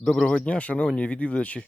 Доброго дня, шановні відвідувачі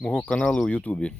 мого каналу у Ютубі.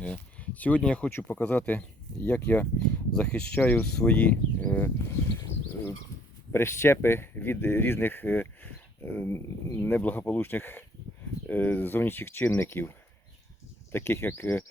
Е, Сьогодні я хочу показати, як я захищаю свої е, е, прищепи від різних неблагополучних зовнішніх чинників, таких як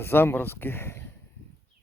заморозки,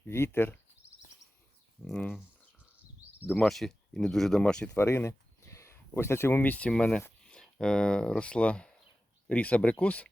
вітер, домашні і не дуже домашні тварини. Ось на цьому місці в мене росла ріс абрикос,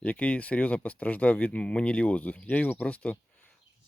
який серйозно постраждав від моніліозу. Я його просто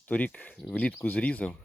торік влітку зрізав.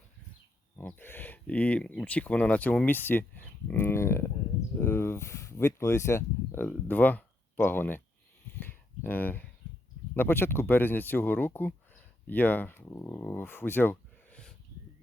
І очікувано на цьому місці е, виткнулися е, два пагони. Е, На початку березня цього року я е, взяв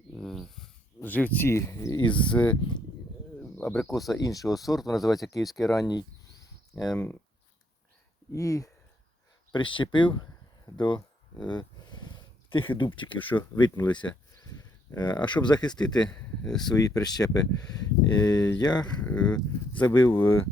е, живці із е, абрикоса іншого сорту, називається київський ранній. Ем, і прищепив до е, тих дубчиків, що витнулися. Е, а щоб захистити е, свої прищепи, я забив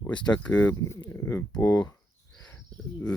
ось так по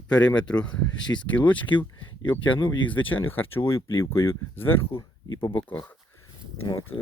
периметру 6 кілочків і обтягнув їх звичайною харчовою плівкою зверху і по боках. От,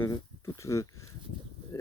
тут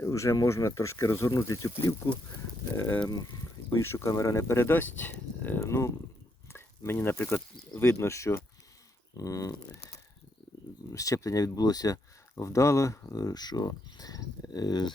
вже можна трошки розгорнути цю плівку. Боюсь, що камера не передасть. Е, Ну, мені, наприклад, видно, що щеплення відбулося вдало, е, що е,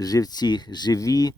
живці живі,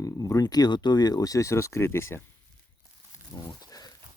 бруньки готові ось ось розкритися. От.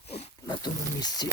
От на тому місці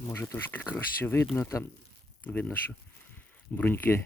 може трошки краще видно, там видно, що бруньки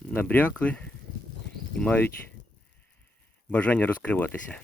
набрякли і мають бажання розкриватися.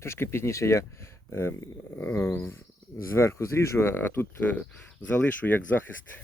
Трошки пізніше я е, е, зверху зріжу, а тут е, залишу як захист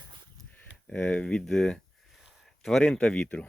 е, від е, тварин та вітру.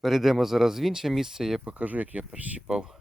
Перейдемо зараз в інше місце, я покажу, як я прищіпав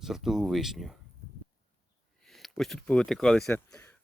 сортову вишню. Ось тут повитикалися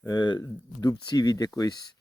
е, дубці від якоїсь,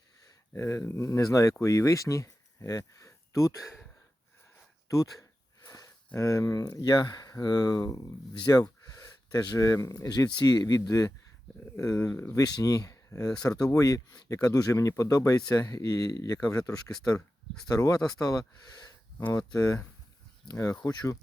не знаю якої вишні. Е, тут, тут е, я е, взяв теж е, живці від е, вишні е, сортової, яка дуже мені подобається і яка вже трошки стар, старувата стала. От, е, е, хочу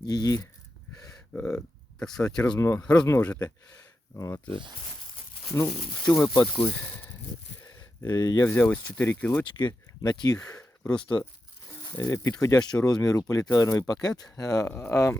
її, е, так сказати, розмно- розмножити. От. е. Ну, в цьому випадку е, я взяв ось 4 кілочки, натяг просто е, підходящого розміру поліетиленовий пакет, а,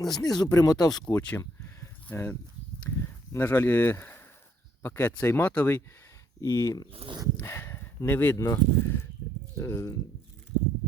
знизу примотав скотчем. Е, На жаль, е, пакет цей матовий і не видно, е,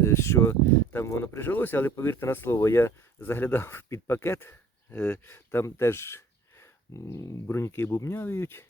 е, що там воно прижилося, але повірте на слово, я заглядав під пакет, е, там теж бруньки бубнявіють,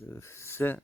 е, все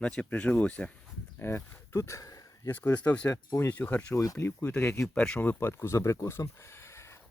наче прижилося. Е, Тут я скористався повністю харчовою плівкою, так як і в першому випадку з абрикосом.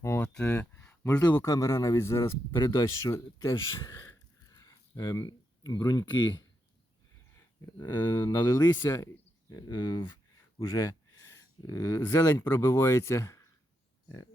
От, е, можливо, камера навіть зараз передасть, що теж ем, бруньки е, налилися, вже зелень пробивається.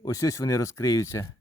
Ось ось вони розкриються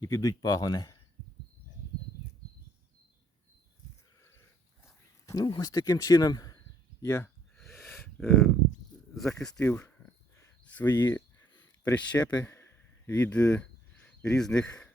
і підуть пагони. Ну, ось таким чином я е, захистив свої прищепи від е, різних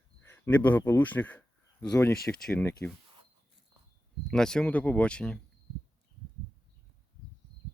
неблагополучних зовнішніх чинників. На цьому до побачення.